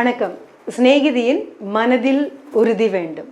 வணக்கம். சிநேகிதியின் மனதில் உறுதி வேண்டும்.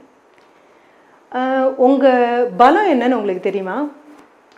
உங்கள் பலம் என்னன்னு உங்களுக்கு தெரியுமா?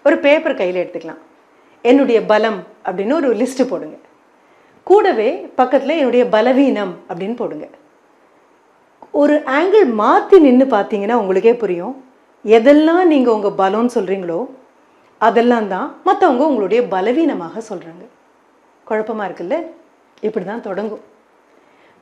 ஒரு பேப்பர் கையில் எடுத்துக்கலாம். என்னுடைய பலம் அப்படின்னு ஒரு லிஸ்ட்டு போடுங்க. கூடவே பக்கத்தில் என்னுடைய பலவீனம் அப்படின்னு போடுங்க. ஒரு ஆங்கிள் மாற்றி நின்று பார்த்தீங்கன்னா உங்களுக்கே புரியும். எதெல்லாம் நீங்கள் உங்கள் பலம்னு சொல்கிறீங்களோ அதெல்லாம் தான் மற்றவங்க உங்களுடைய பலவீனமாக சொல்கிறாங்க குழப்பமாக இருக்குல்ல? இப்படி தான் தொடங்கும்.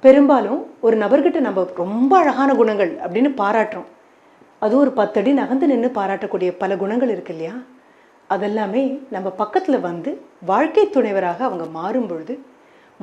பெரும்பாலும் ஒரு நபர்கிட்ட நம்ம ரொம்ப அழகான குணங்கள் அப்படின்னு பாராட்டுறோம். அதுவும் ஒரு பத்தடி நகர்ந்து நின்று பாராட்டக்கூடிய பல குணங்கள் இருக்கு இல்லையா? அதெல்லாமே நம்ம பக்கத்தில் வந்து வாழ்க்கை துணைவராக அவங்க மாறும் பொழுது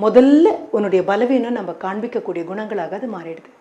முதல்ல உன்னுடைய பலவீனம் நம்ம காண்பிக்கக்கூடிய குணங்களாக அது மாறிடுது.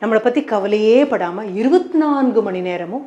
நம்மளை பற்றி கவலையே படாமல் இருபத்தி நான்கு மணி நேரமும்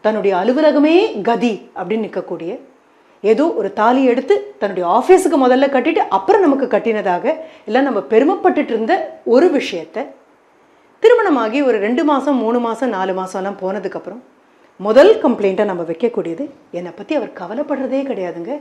தன்னுடைய அலுவலகமே கதி அப்படின்னு நிற்கக்கூடிய ஏதோ ஒரு தாலி எடுத்து தன்னுடைய ஆஃபீஸுக்கு முதல்ல கட்டிட்டு அப்புறம் நமக்கு கட்டினதாக இல்லை நம்ம பெருமைப்பட்டுட்டு இருந்த ஒரு விஷயத்தை திருமணமாகி ஒரு ரெண்டு மாதம் மூணு மாதம் நாலு மாதம்லாம் போனதுக்கப்புறம் முதல் கம்ப்ளைண்ட்டை நம்ம வைக்கக்கூடியது என்னை பற்றி அவர் கவலைப்படுறதே கிடையாதுங்க.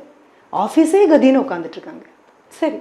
ஆஃபீஸே கதின்னு உட்காந்துட்ருக்காங்க சரி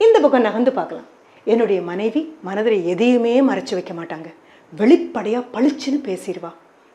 இந்த பக்கம் நகர்ந்து பார்க்கலாம். என்னுடைய மனைவி மனதில் எதையுமே மறைச்சு வைக்க மாட்டாங்க. வெளிப்படையாக பளிச்சுன்னு பேசிடுவா.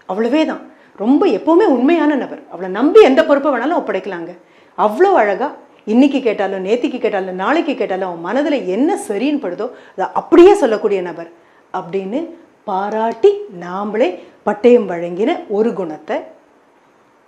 அவ்வளவே தான் ரொம்ப எப்போவுமே உண்மையான நபர். அவளை நம்பி எந்த பொறுப்பை வேணாலும் ஒப்படைக்கலாங்க. அவ்வளோ அழகாக இன்னைக்கு கேட்டாலும் நேத்திக்கு கேட்டாலும் நாளைக்கு கேட்டாலும் அவன் மனதில் என்ன சரின்னு படுதோ அதை அப்படியே சொல்லக்கூடிய நபர். அப்படின்னு பாராட்டி நாமளே பட்டயம் வழங்கின ஒரு குணத்தை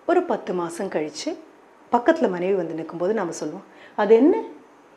ஒரு பத்து மாதம் கழித்து பக்கத்தில் மனைவி வந்து நிற்கும்போது நாம் சொல்லுவோம். அது என்ன?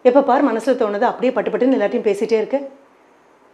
எப்போ பார் மனசில் தோணுது? அப்படியே பட்டு பட்டுன்னு எல்லாத்தையும் பேசிகிட்டே இருக்க.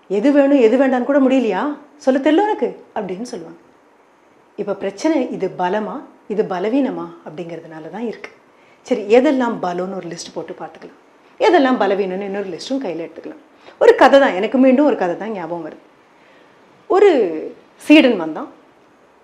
எது வேணும் எது வேண்டான்னு கூட முடியலையா? சொல்ல தெரியல உனக்கு. அப்படின்னு சொல்லுவாங்க. இப்போ பிரச்சனை இது பலமா? இது பலவீனமா? அப்படிங்கிறதுனால தான் இருக்குது சரி எதெல்லாம் பலம்னு ஒரு லிஸ்ட் போட்டு பார்த்துக்கலாம். எதெல்லாம் பலவீனம்னு இன்னொரு லிஸ்ட்டும் கையில் எடுத்துக்கலாம். ஒரு கதை தான். எனக்கு மீண்டும் ஒரு கதை தான் ஞாபகம் வருது. ஒரு சீடன் வந்தான்.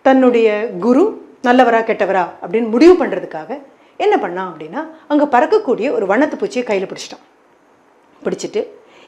தன்னுடைய குரு நல்லவரா கெட்டவரா அப்படின்னு முடிவு பண்ணுறதுக்காக என்ன பண்ணான் அப்படின்னா அங்கே பறக்கக்கூடிய ஒரு வண்ணத்து பூச்சியை கையில் பிடிச்சிட்டான். பிடிச்சிட்டு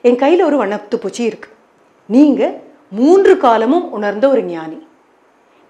என் கையில் ஒரு வண்ணத்து பூச்சி இருக்குது நீங்கள் மூன்று காலமும் உணர்ந்த ஒரு ஞானி.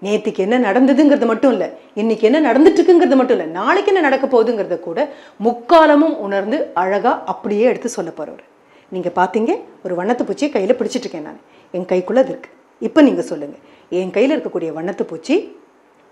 நேற்றுக்கு என்ன நடந்ததுங்கிறது மட்டும் இல்லை இன்னைக்கு என்ன நடந்துட்டுருக்குங்கிறது மட்டும் இல்லை நாளைக்கு என்ன நடக்க போகுதுங்கிறத கூட முக்காலமும் உணர்ந்து அழகாக அப்படியே எடுத்து சொல்ல போகிறவர் நீங்கள் பார்த்தீங்க ஒரு வண்ணத்து பூச்சியை கையில் பிடிச்சிட்ருக்கேன் நான். என் கைக்குள்ளே அது இருக்குது இப்போ நீங்கள் சொல்லுங்கள் என் கையில் இருக்கக்கூடிய வண்ணத்து பூச்சி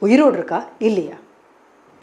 உயிரோடு இருக்கா இல்லையா?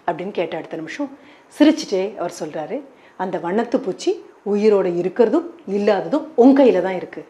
அப்படின்னு கேட்ட அடுத்த நிமிஷம் சிரிச்சிட்டே அவர் சொல்கிறாரு அந்த வண்ணத்து பூச்சி உயிரோடு இருக்கிறதும் இல்லாததும் உன் கையில் தான் இருக்குது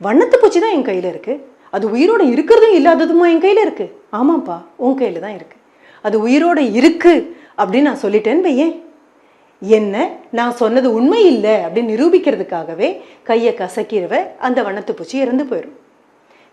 வண்ணத்து பூச்சி தான் என் கையில் இருக்குது அது உயிரோடு இருக்கிறதும் இல்லாததுமா என் கையில் இருக்குது ஆமாப்பா உன் கையில் தான் இருக்குது அது உயிரோடு இருக்குது அப்படின்னு நான் சொல்லிட்டேன்னு வையேன் என்ன? நான் சொன்னது உண்மை இல்லை அப்படின்னு நிரூபிக்கிறதுக்காகவே கையை கசக்கிறவ அந்த வண்ணத்து பூச்சி இறந்து போயிடும்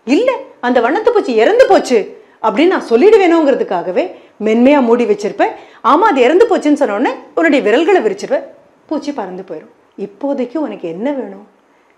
இல்லை அந்த வண்ணத்து பூச்சி இறந்து போச்சு அப்படின்னு நான் சொல்லிடுவேணுங்கிறதுக்காகவே மென்மையாக மூடி வச்சிருப்பேன் ஆமாம் அது இறந்து போச்சுன்னு சொன்னோடனே உன்னுடைய விரல்களை விரிச்சிருவேன் பூச்சி பறந்து போயிடும் இப்போதைக்கு உனக்கு என்ன வேணும்?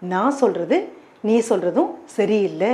நான் சொல்கிறது நீ சொல்கிறதும் சரியில்லை.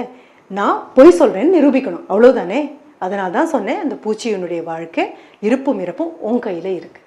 நான் பொய் சொல்கிறேன்னு நிரூபிக்கணும். அவ்வளோதானே அதனால தான் சொன்னேன் அந்த பூச்சியினுடைய வாழ்க்கை இருப்பும் இறப்பும் உன் கையில் இருக்குது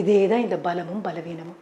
இதே தான் இந்த பலமும் பலவீனமும்.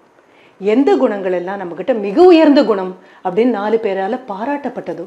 எந்த குணங்கள் எல்லாம் நம்மக்கிட்ட மிக உயர்ந்த குணம் அப்படின்னு நாலு பேரால் பாராட்டப்பட்டதோ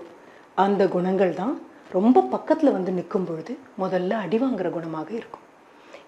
அந்த குணங்கள் தான் ரொம்ப பக்கத்தில் வந்து நிற்கும் பொழுது முதல்ல அடி வாங்குற குணமாக இருக்கும்.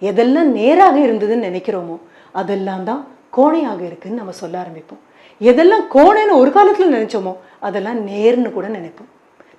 எதெல்லாம் நேராக இருந்ததுன்னு நினைக்கிறோமோ அதெல்லாம் தான் கோணையாக இருக்குன்னு நம்ம சொல்ல ஆரம்பிப்போம். எதெல்லாம் கோணைன்னு ஒரு காலத்தில் நினச்சோமோ அதெல்லாம் நேர்னு கூட நினைப்போம்.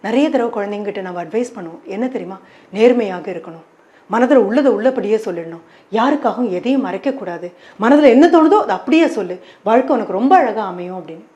நிறைய தடவை குழந்தைங்கிட்ட நம்ம அட்வைஸ் பண்ணுவோம். என்ன தெரியுமா? நேர்மையாக இருக்கணும். மனதில் உள்ளதை உள்ளபடியே சொல்லிடணும். யாருக்காகவும் எதையும் மறைக்கக்கூடாது. மனதில் என்ன தோணுதோ அதை அப்படியே சொல்லு. வாழ்க்கை உனக்கு ரொம்ப அழகாக அமையும் அப்படின்னு.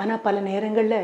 ஆனால் பல நேரங்களில்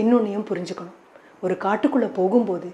இன்னொன்னையும் புரிஞ்சுக்கணும். ஒரு காட்டுக்குள்ளே போகும்போது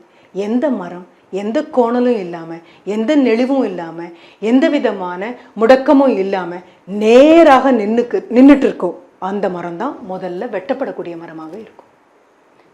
எந்த மரம் எந்த கோணலும் இல்லாமல் எந்த நெளிவும் இல்லாமல் எந்த விதமான முடக்கமும் இல்லாமல் நேராக நின்றுக்கு நின்றுட்டு இருக்கோ அந்த மரம் தான் முதல்ல வெட்டப்படக்கூடிய மரமாக இருக்கும்.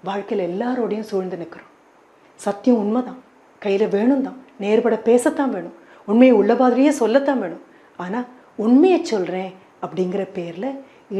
வாழ்க்கையில் எல்லாரோடையும் சூழ்ந்து நிற்கிறோம் சத்தியம் உண்மைதான். கையில் வேணும் தான் நேர்பட பேசத்தான் வேணும். உண்மையை உள்ள மாதிரியே சொல்லத்தான் வேணும். ஆனால் உண்மையை சொல்கிறேன் அப்படிங்கிற பேரில்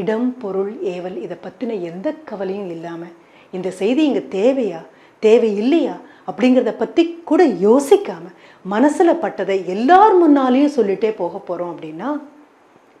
இடம் பொருள் ஏவல் இதை பற்றின எந்த கவலையும் இல்லாமல் இந்த செய்தி இங்கே தேவையா? தேவை இல்லையா? அப்படிங்கிறத பற்றி கூட யோசிக்காமல் மனசில் பட்டதை எல்லார் முன்னாலேயும் சொல்லிகிட்டே போக போகிறோம் அப்படின்னா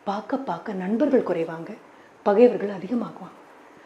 பார்க்க பார்க்க நண்பர்கள் குறைவாங்க. பகைவர்கள் அதிகமாகுவாங்க.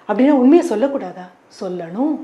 அப்படின்னா உண்மையை சொல்லக்கூடாதா? சொல்லணும்.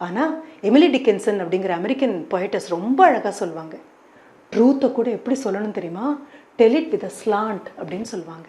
ஆனால் எமிலி டிக்கன்சன் அப்படிங்கிற அமெரிக்கன் பொயட்டஸ் ரொம்ப அழகாக சொல்லுவாங்க ட்ரூத்தை கூட எப்படி சொல்லணும் தெரியுமா? டெலிட் வித் அ ஸ்லாண்ட் அப்படின்னு சொல்லுவாங்க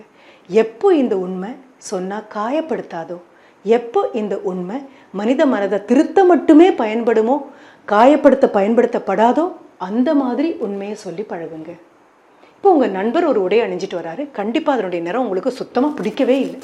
எப்போ இந்த உண்மை சொன்னால் காயப்படுத்தாதோ எப்போ இந்த உண்மை மனித மனதை திருத்த மட்டுமே பயன்படுமோ காயப்படுத்த பயன்படுத்தப்படாதோ அந்த மாதிரி உண்மையை சொல்லி பழகுங்க. இப்போ உங்கள் நண்பர் ஒரு உடை அணிஞ்சிட்டு வராரு. கண்டிப்பாக அதனுடைய நிறம் உங்களுக்கு சுத்தமாக பிடிக்கவே இல்லை.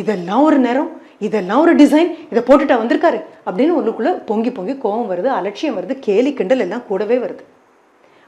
இதெல்லாம் ஒரு நேரம் இதெல்லாம் ஒரு டிசைன் இதை போட்டுட்டா வந்திருக்காரு அப்படின்னு உள்ளுக்குள்ளே பொங்கி பொங்கி கோவம் வருது அலட்சியம் வருது கேலி கிண்டல் எல்லாம் கூடவே வருது.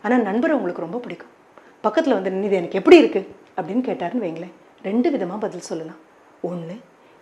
ஆனால் நண்பர் உங்களுக்கு ரொம்ப பிடிக்கும். பக்கத்தில் வந்து நின்று இது எனக்கு எப்படி இருக்குது அப்படின்னு கேட்டாருன்னு வைங்களேன். ரெண்டு விதமாக பதில் சொல்லலாம். ஒன்று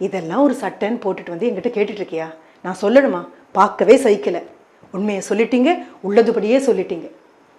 இதெல்லாம் ஒரு சட்டைன்னு போட்டுட்டு வந்து எங்கிட்ட கேட்டுட்ருக்கியா நான் சொல்லணுமா? பார்க்கவே சகிக்கலை. உண்மையை சொல்லிட்டீங்க உள்ளதுபடியே சொல்லிட்டீங்க.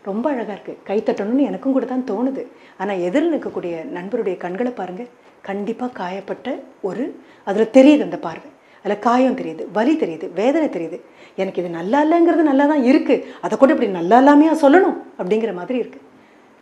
ரொம்ப அழகாக இருக்குது கைத்தட்டணும்னு எனக்கும் கூட தான் தோணுது. ஆனால் எதிரில் இருக்கக்கூடிய நண்பருடைய கண்களை பாருங்கள் கண்டிப்பாக காயப்பட்ட ஒரு அதில் தெரியுது அந்த பார்வை. அதில் காயம் தெரியுது வலி தெரியுது வேதனை தெரியுது. எனக்கு இது நல்லா இல்லைங்கிறது நல்லா தான் இருக்குது அதை கூட இப்படி நல்லா இல்லாமையா சொல்லணும் அப்படிங்கிற மாதிரி இருக்குது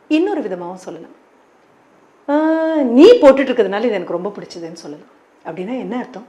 இன்னொரு விதமாகவும் சொல்லலாம். நீ போட்டுட்டு இருக்கிறதுனால இது எனக்கு ரொம்ப பிடிச்சதுன்னு சொல்லலாம். அப்படின்னா என்ன அர்த்தம்?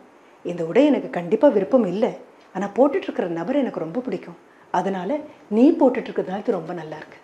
இந்த உடை எனக்கு கண்டிப்பாக விருப்பம் இல்லை. ஆனால் போட்டுட்ருக்கிற நபர் எனக்கு ரொம்ப பிடிக்கும். அதனால் நீ போட்டுட்ருக்கிறதுனால இது ரொம்ப நல்லாயிருக்கு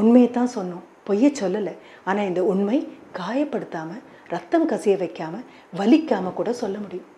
உண்மையை தான் சொன்னோம். பொய்யை சொல்லலை. ஆனால் இந்த உண்மை காயப்படுத்தாமல் ரத்தம் கசிய வைக்காமல் வலிக்காமல் கூட சொல்ல முடியும்.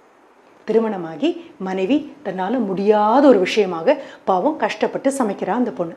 திருமணமாகி மனைவி தன்னால் முடியாத ஒரு விஷயமாக பாவம் கஷ்டப்பட்டு சமைக்கிறா அந்த பொண்ணு.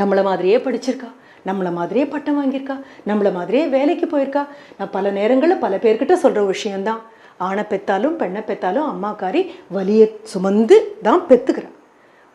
நம்மளை மாதிரியே படிச்சிருக்கா. நம்மளை மாதிரியே பட்டம் வாங்கியிருக்கா. நம்மளை மாதிரியே வேலைக்கு போயிருக்கா. நான் பல நேரங்களில் பல பேர்கிட்ட சொல்கிற விஷயந்தான் ஆணை பெத்தாலும் பெண்ணை பெத்தாலும் அம்மாக்காரி வலியை சுமந்து தான் பெற்றுக்கிறான்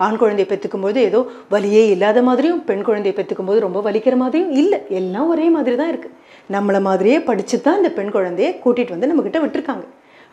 ஆண் குழந்தையை பெற்றுக்கும் போது ஏதோ வலியே இல்லாத மாதிரியும் பெண் குழந்தையை பெற்றுக்கும் போது ரொம்ப வலிக்கிற மாதிரியும் இல்லை. எல்லாம் ஒரே மாதிரி தான் இருக்குது நம்மளை மாதிரியே படித்து தான் இந்த பெண் குழந்தையை கூட்டிகிட்டு வந்து நம்மக்கிட்ட விட்டுருக்காங்க.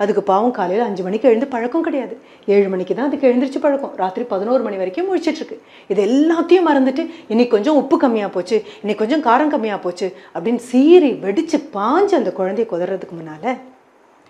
அதுக்கு பாவம் காலையில் அஞ்சு மணிக்கு எழுந்து பழக்கம் கிடையாது. ஏழு மணிக்கு தான் அதுக்கு எழுந்திரிச்சு பழக்கம். ராத்திரி பதினோரு மணி வரைக்கும் முழிச்சிட்ருக்கு. இது எல்லாத்தையும் மறந்துட்டு இன்னைக்கு கொஞ்சம் உப்பு கம்மியாக போச்சு இன்னைக்கு கொஞ்சம் காரம் கம்மியாக போச்சு அப்படின்னு சீறி வெடித்து பாஞ்சு அந்த குழந்தைய குதறதுக்கு முன்னால்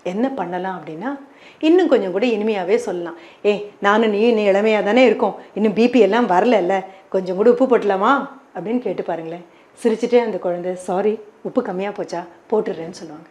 என்ன பண்ணலாம் அப்படின்னா இன்னும் கொஞ்சம் கூட இனிமையாகவே சொல்லலாம். ஏ நானும் நீ இன்னும் இளமையாக தானே இருக்கோம். இன்னும் பிபி எல்லாம் வரலல்ல. கொஞ்சம் கூட உப்பு போட்டலாமா? அப்படின்னு கேட்டு பாருங்களேன். சிரிச்சுட்டே அந்த குழந்தை சாரி உப்பு கம்மியாக போச்சா? போட்டுடுறேன்னு சொல்லுவாங்க.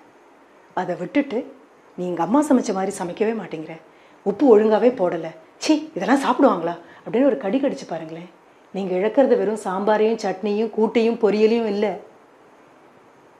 அதை விட்டுட்டு நீ எங்கள் அம்மா சமைச்ச மாதிரி சமைக்கவே மாட்டேங்கிற. உப்பு ஒழுங்காகவே போடலை. ச்சீ இதெல்லாம் சாப்பிடுவாங்களா? அப்படின்னு ஒரு கடி கடிச்சு பாருங்களேன். நீங்கள் இழக்கிறது வெறும் சாம்பாரையும் சட்னியும் கூட்டையும் பொரியலையும் இல்லை.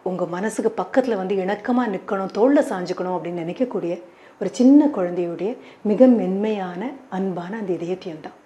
உங்கள் மனசுக்கு பக்கத்தில் வந்து இணக்கமாக நிற்கணும் தோளில் சாஞ்சுக்கணும் அப்படின்னு நினைக்கக்கூடிய ஒரு சின்ன குழந்தையுடைய மிக மென்மையான அன்பான அந்த இதயத்தியம் தான்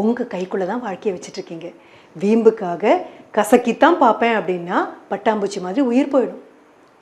உங்கள் கைக்குள்ளே தான் வாழ்க்கையை வச்சுட்ருக்கீங்க. வீம்புக்காக கசக்கித்தான் பார்ப்பேன் அப்படின்னா பட்டாம்பூச்சி மாதிரி உயிர் போயிடும்.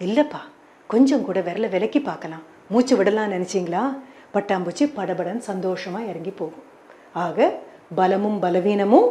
இல்லைப்பா கொஞ்சம் கூட விரல விலக்கி பார்க்கலாம். மூச்சு விடலாம்னு நினச்சிங்களா? பட்டாம்பூச்சி படபடன்னு சந்தோஷமாக இறங்கி போகும். ஆக பலமும் பலவீனமும்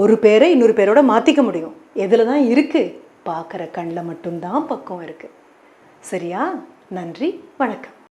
ஒரு பேரை இன்னொரு பேரோட மாற்றிக்க முடியும். எதில் தான் இருக்குது பார்க்குற கண்ணில் மட்டும்தான் பக்கம் இருக்குது. சரியா? நன்றி வணக்கம்.